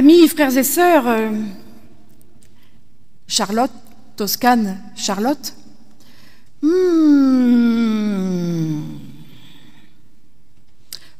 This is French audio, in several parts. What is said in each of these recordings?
Amis, frères et sœurs, euh, Charlotte, Toscane, Charlotte, hmm,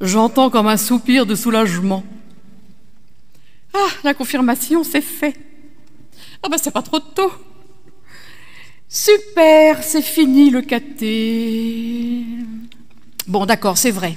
j'entends comme un soupir de soulagement. Ah, la confirmation, c'est fait. Ah ben c'est pas trop tôt. Super, c'est fini le caté. Bon, d'accord, c'est vrai.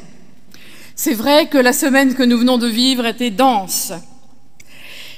C'est vrai que la semaine que nous venons de vivre était dense.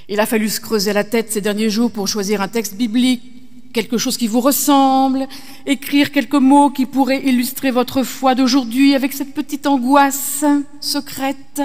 Il a fallu se creuser la tête ces derniers jours pour choisir un texte biblique, quelque chose qui vous ressemble, écrire quelques mots qui pourraient illustrer votre foi d'aujourd'hui avec cette petite angoisse secrète.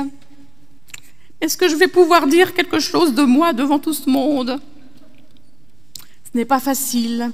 Est-ce que je vais pouvoir dire quelque chose de moi devant tout ce monde? Ce n'est pas facile.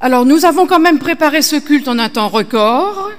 Alors nous avons quand même préparé ce culte en un temps record,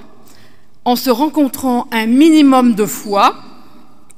en se rencontrant un minimum de fois.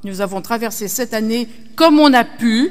Nous avons traversé cette année comme on a pu,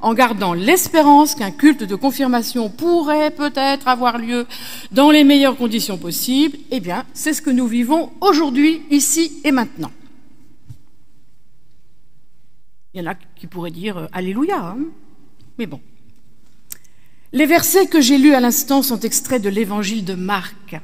en gardant l'espérance qu'un culte de confirmation pourrait peut-être avoir lieu dans les meilleures conditions possibles. Eh bien, c'est ce que nous vivons aujourd'hui, ici et maintenant. Il y en a qui pourraient dire euh, Alléluia, hein mais bon. Les versets que j'ai lus à l'instant sont extraits de l'évangile de Marc.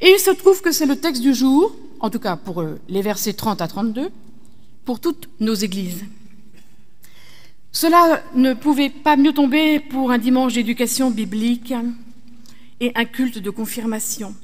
Et il se trouve que c'est le texte du jour, en tout cas pour euh, les versets 30 à 32, pour toutes nos églises. Cela ne pouvait pas mieux tomber pour un dimanche d'éducation biblique et un culte de confirmation.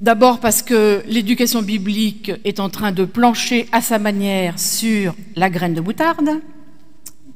D'abord parce que l'éducation biblique est en train de plancher à sa manière sur la graine de moutarde.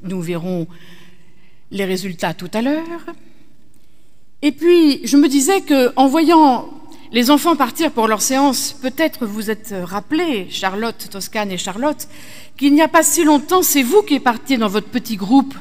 Nous verrons les résultats tout à l'heure. Et puis, je me disais qu'en voyant les enfants partir pour leur séance, peut-être vous êtes rappelés, Charlotte, Toscane et Charlotte, qu'il n'y a pas si longtemps, c'est vous qui partiez dans votre petit groupe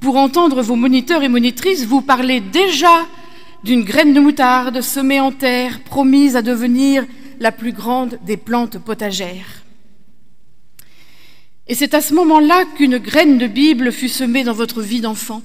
pour entendre vos moniteurs et monitrices vous parler déjà d'une graine de moutarde semée en terre, promise à devenir la plus grande des plantes potagères. Et c'est à ce moment-là qu'une graine de Bible fut semée dans votre vie d'enfant.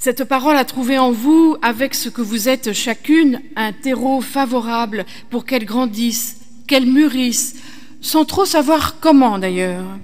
Cette parole a trouvé en vous, avec ce que vous êtes chacune, un terreau favorable pour qu'elle grandisse, qu'elle mûrisse, sans trop savoir comment d'ailleurs,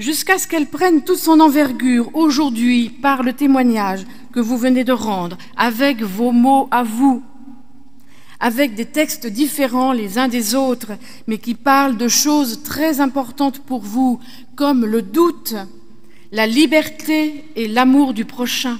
jusqu'à ce qu'elle prenne toute son envergure aujourd'hui par le témoignage que vous venez de rendre, avec vos mots à vous, avec des textes différents les uns des autres, mais qui parlent de choses très importantes pour vous, comme le doute, la liberté et l'amour du prochain.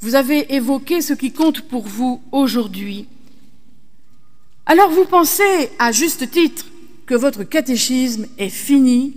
Vous avez évoqué ce qui compte pour vous aujourd'hui. Alors vous pensez, à juste titre, que votre catéchisme est fini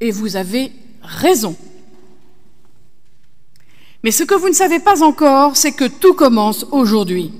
et vous avez raison. Mais ce que vous ne savez pas encore, c'est que tout commence aujourd'hui.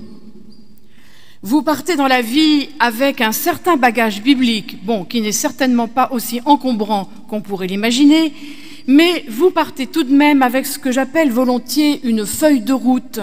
Vous partez dans la vie avec un certain bagage biblique, bon, qui n'est certainement pas aussi encombrant qu'on pourrait l'imaginer, mais vous partez tout de même avec ce que j'appelle volontiers une feuille de route.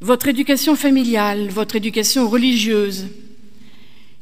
Votre éducation familiale, votre éducation religieuse.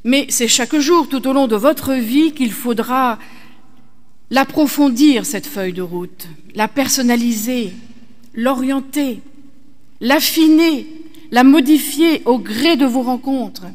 Mais c'est chaque jour tout au long de votre vie qu'il faudra l'approfondir, cette feuille de route, la personnaliser, l'orienter, l'affiner, la modifier au gré de vos rencontres,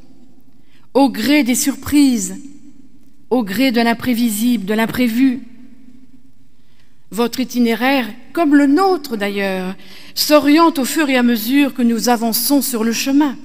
au gré des surprises, au gré de l'imprévisible, de l'imprévu. Votre itinéraire, comme le nôtre d'ailleurs, s'oriente au fur et à mesure que nous avançons sur le chemin.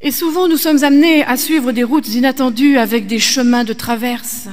Et souvent nous sommes amenés à suivre des routes inattendues avec des chemins de traverse.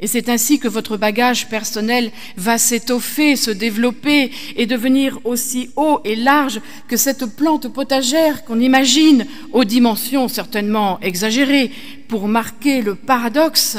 Et c'est ainsi que votre bagage personnel va s'étoffer, se développer et devenir aussi haut et large que cette plante potagère qu'on imagine aux dimensions certainement exagérées pour marquer le paradoxe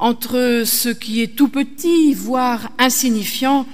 entre ce qui est tout petit, voire insignifiant,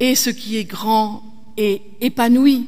et ce qui est grand et épanoui.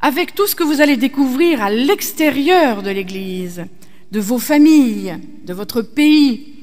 Avec tout ce que vous allez découvrir à l'extérieur de l'Église, de vos familles, de votre pays,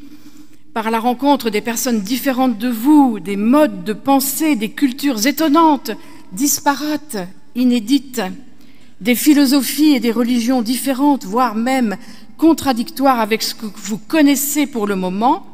par la rencontre des personnes différentes de vous, des modes de pensée, des cultures étonnantes, disparates, inédites, des philosophies et des religions différentes, voire même contradictoires avec ce que vous connaissez pour le moment,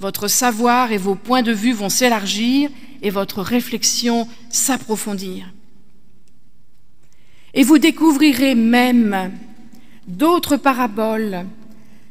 votre savoir et vos points de vue vont s'élargir et votre réflexion s'approfondir. Et vous découvrirez même d'autres paraboles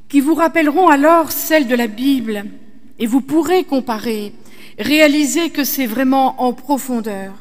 qui vous rappelleront alors celles de la Bible, et vous pourrez comparer, réaliser que c'est vraiment en profondeur.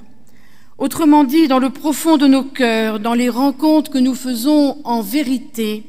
Autrement dit, dans le profond de nos cœurs, dans les rencontres que nous faisons en vérité,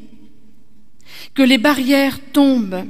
que les barrières tombent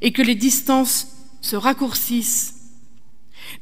et que les distances se raccourcissent,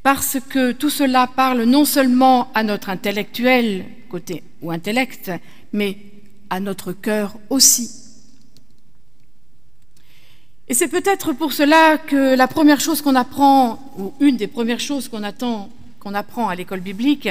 parce que tout cela parle non seulement à notre intellectuel côté ou intellect, mais à notre cœur aussi. Et c'est peut-être pour cela que la première chose qu'on apprend, ou une des premières choses qu'on attend, qu'on apprend à l'école biblique,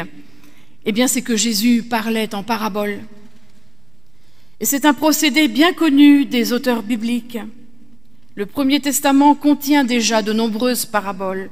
eh c'est que Jésus parlait en parabole. Et c'est un procédé bien connu des auteurs bibliques. Le Premier Testament contient déjà de nombreuses paraboles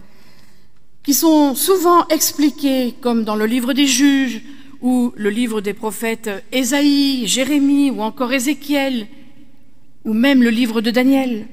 qui sont souvent expliquées, comme dans le livre des juges ou le livre des prophètes Ésaïe, Jérémie ou encore Ézéchiel, ou même le livre de Daniel.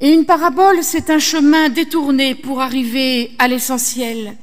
Et une parabole, c'est un chemin détourné pour arriver à l'essentiel.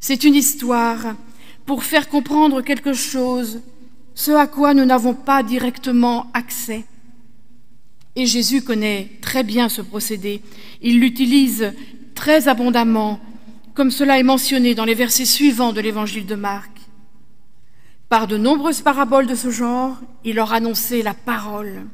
C'est une histoire pour faire comprendre quelque chose, ce à quoi nous n'avons pas directement accès. Et Jésus connaît très bien ce procédé. Il l'utilise très abondamment, comme cela est mentionné dans les versets suivants de l'évangile de Marc. Par de nombreuses paraboles de ce genre, il leur annonçait la parole,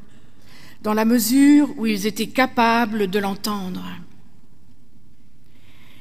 dans la mesure où ils étaient capables de l'entendre.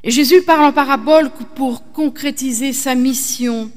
Et Jésus parle en parabole pour concrétiser sa mission,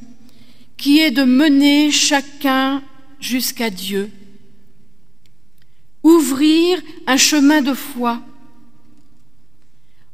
qui est de mener chacun jusqu'à Dieu ouvrir un chemin de foi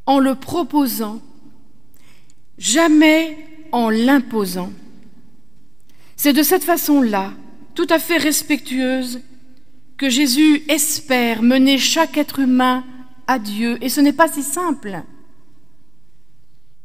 en le proposant, jamais en l'imposant. C'est de cette façon-là, tout à fait respectueuse, que Jésus espère mener chaque être humain à Dieu. Et ce n'est pas si simple.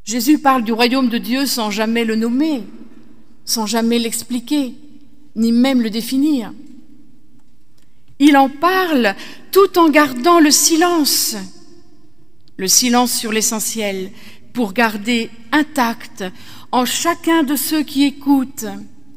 Jésus parle du royaume de Dieu sans jamais le nommer, sans jamais l'expliquer, ni même le définir. Il en parle tout en gardant le silence, le silence sur l'essentiel, pour garder intact en chacun de ceux qui écoutent,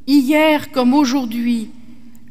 hier comme aujourd'hui,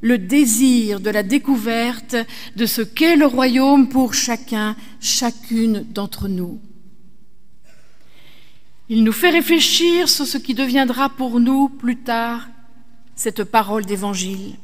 le désir de la découverte de ce qu'est le royaume pour chacun, chacune d'entre nous. Il nous fait réfléchir sur ce qui deviendra pour nous plus tard cette parole d'évangile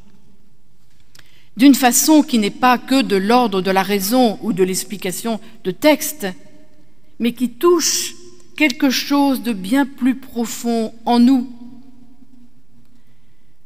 d'une façon qui n'est pas que de l'ordre de la raison ou de l'explication de texte, mais qui touche quelque chose de bien plus profond en nous.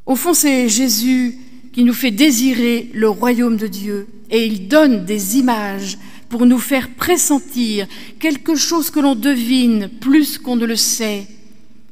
Au fond, c'est Jésus qui nous fait désirer le royaume de Dieu et il donne des images pour nous faire pressentir quelque chose que l'on devine plus qu'on ne le sait.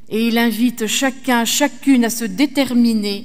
Et il invite chacun, chacune à se déterminer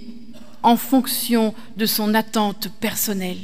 en fonction de son attente personnelle.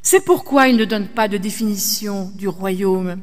C'est pourquoi il ne donne pas de définition du royaume.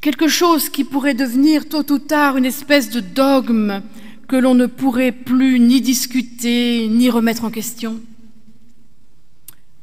Quelque chose qui pourrait devenir tôt ou tard une espèce de dogme que l'on ne pourrait plus ni discuter ni remettre en question.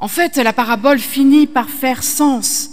En fait, la parabole finit par faire sens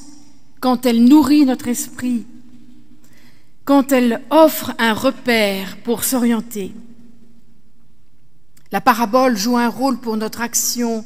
quand elle nourrit notre esprit, quand elle offre un repère pour s'orienter. La parabole joue un rôle pour notre action,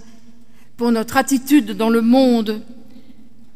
pour notre attitude dans le monde,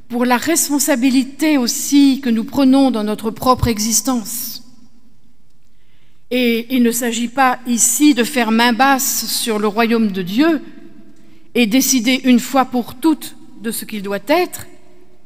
pour la responsabilité aussi que nous prenons dans notre propre existence. Et il ne s'agit pas ici de faire main basse sur le royaume de Dieu et décider une fois pour toutes de ce qu'il doit être,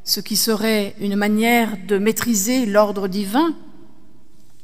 ce qui serait une manière de maîtriser l'ordre divin.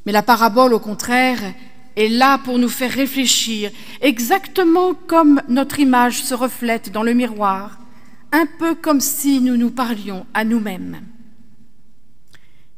Mais la parabole, au contraire, est là pour nous faire réfléchir, exactement comme notre image se reflète dans le miroir, un peu comme si nous nous parlions à nous-mêmes.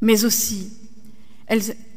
Mais aussi,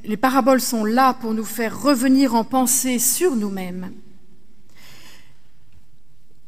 les paraboles sont là pour nous faire revenir en pensée sur nous-mêmes.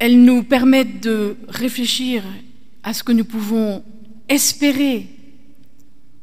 Elles nous permettent de réfléchir à ce que nous pouvons espérer,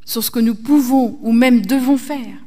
sur ce que nous pouvons ou même devons faire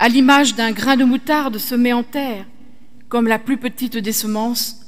à l'image d'un grain de moutarde semé en terre, comme la plus petite des semences,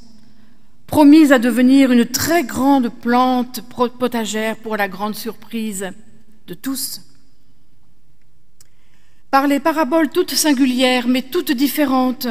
promise à devenir une très grande plante potagère pour la grande surprise de tous. par les paraboles toutes singulières mais toutes différentes,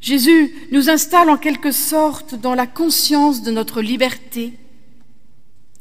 Jésus nous installe en quelque sorte dans la conscience de notre liberté,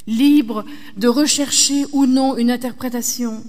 libre de rechercher ou non une interprétation,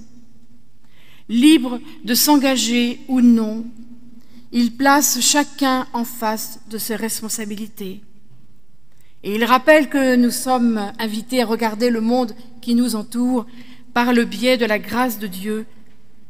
libre de s'engager ou non. Il place chacun en face de ses responsabilités. Et il rappelle que nous sommes invités à regarder le monde qui nous entoure par le biais de la grâce de Dieu,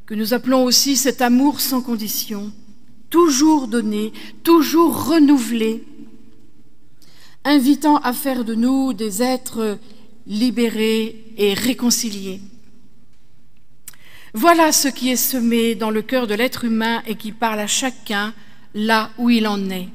que nous appelons aussi cet amour sans condition, toujours donné, toujours renouvelé, invitant à faire de nous des êtres libérés et réconciliés. Voilà ce qui est semé dans le cœur de l'être humain et qui parle à chacun là où il en est.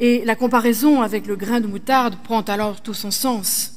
Et la comparaison avec le grain de moutarde prend alors tout son sens.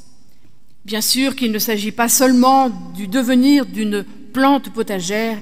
Bien sûr qu'il ne s'agit pas seulement du devenir d'une plante potagère,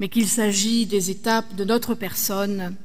mais qu'il s'agit des étapes de notre personne,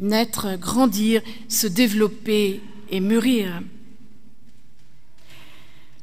naître, grandir, se développer et mûrir.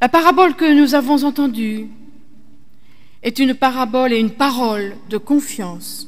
La parabole que nous avons entendue est une parabole et une parole de confiance.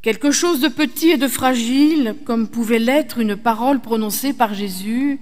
Quelque chose de petit et de fragile, comme pouvait l'être une parole prononcée par Jésus,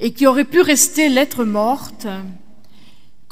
et qui aurait pu rester lettre morte,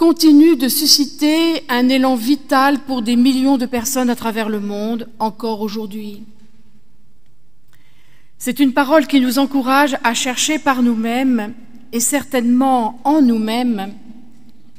continue de susciter un élan vital pour des millions de personnes à travers le monde, encore aujourd'hui. C'est une parole qui nous encourage à chercher par nous-mêmes, et certainement en nous-mêmes,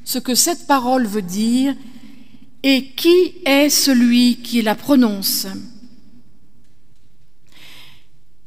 ce que cette parole veut dire et qui est celui qui la prononce.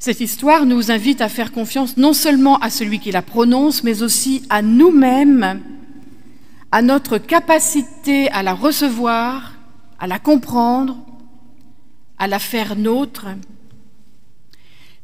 Cette histoire nous invite à faire confiance non seulement à celui qui la prononce, mais aussi à nous-mêmes, à notre capacité à la recevoir, à la comprendre, à la faire nôtre,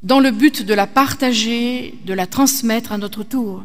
dans le but de la partager, de la transmettre à notre tour.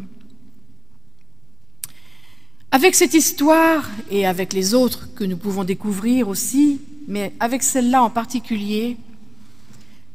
Avec cette histoire et avec les autres que nous pouvons découvrir aussi, mais avec celle-là en particulier,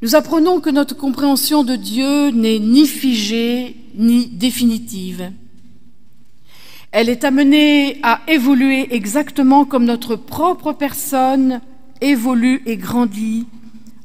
nous apprenons que notre compréhension de Dieu n'est ni figée ni définitive. Elle est amenée à évoluer exactement comme notre propre personne évolue et grandit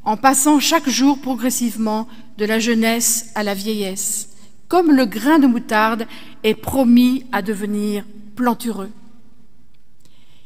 en passant chaque jour progressivement de la jeunesse à la vieillesse, comme le grain de moutarde est promis à devenir plantureux.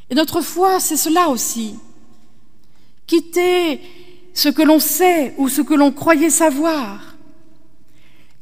Et notre foi, c'est cela aussi. Quitter ce que l'on sait ou ce que l'on croyait savoir,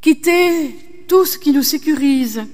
quitter tout ce qui nous sécurise,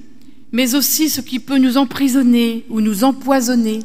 mais aussi ce qui peut nous emprisonner ou nous empoisonner,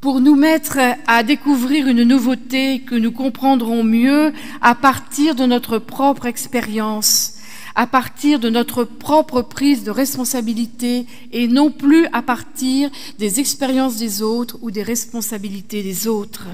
pour nous mettre à découvrir une nouveauté que nous comprendrons mieux à partir de notre propre expérience, à partir de notre propre prise de responsabilité et non plus à partir des expériences des autres ou des responsabilités des autres.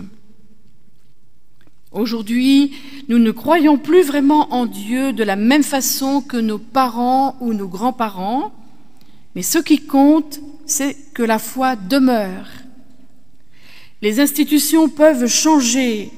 Aujourd'hui, nous ne croyons plus vraiment en Dieu de la même façon que nos parents ou nos grands-parents, mais ce qui compte, c'est que la foi demeure. Les institutions peuvent changer,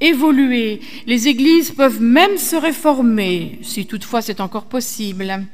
évoluer, les églises peuvent même se réformer, si toutefois c'est encore possible,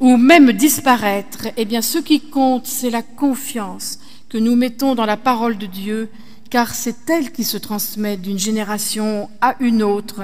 ou même disparaître. Eh bien, ce qui compte, c'est la confiance que nous mettons dans la parole de Dieu car c'est elle qui se transmet d'une génération à une autre,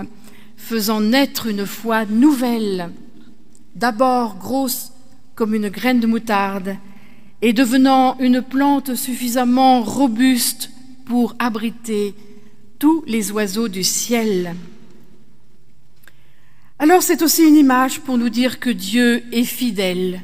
faisant naître une foi nouvelle, d'abord grosse comme une graine de moutarde, et devenant une plante suffisamment robuste pour abriter tous les oiseaux du ciel. Alors c'est aussi une image pour nous dire que Dieu est fidèle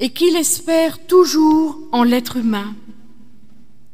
et qu'il espère toujours en l'être humain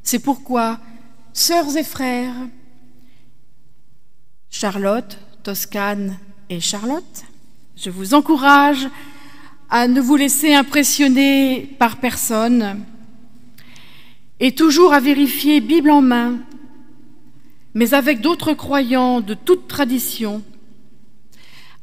c'est pourquoi, sœurs et frères, Charlotte, Toscane et Charlotte, je vous encourage à ne vous laisser impressionner par personne et toujours à vérifier Bible en main, mais avec d'autres croyants de toute tradition,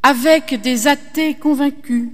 avec des athées convaincus,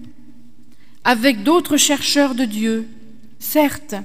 avec d'autres chercheurs de Dieu, certes,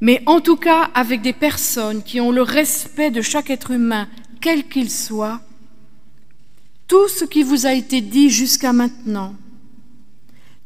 mais en tout cas avec des personnes qui ont le respect de chaque être humain, quel qu'il soit, tout ce qui vous a été dit jusqu'à maintenant,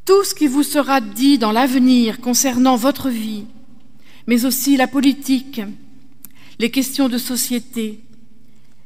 tout ce qui vous sera dit dans l'avenir concernant votre vie, mais aussi la politique, les questions de société,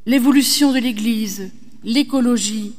l'évolution de l'Église, l'écologie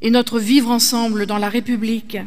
et notre vivre ensemble dans la République,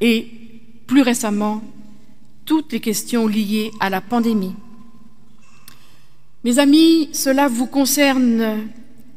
et plus récemment, toutes les questions liées à la pandémie. Mes amis, cela vous concerne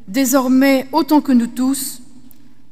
désormais autant que nous tous,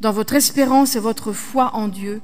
dans votre espérance et votre foi en Dieu,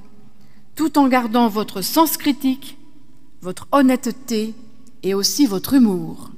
tout en gardant votre sens critique, votre honnêteté et aussi votre humour.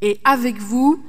Et avec vous,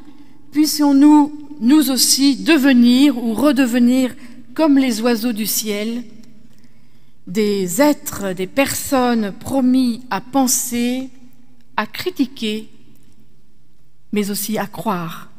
puissions-nous, nous aussi, devenir ou redevenir comme les oiseaux du ciel, des êtres, des personnes promis à penser, à critiquer, mais aussi à croire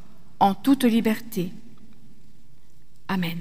en toute liberté. Amen.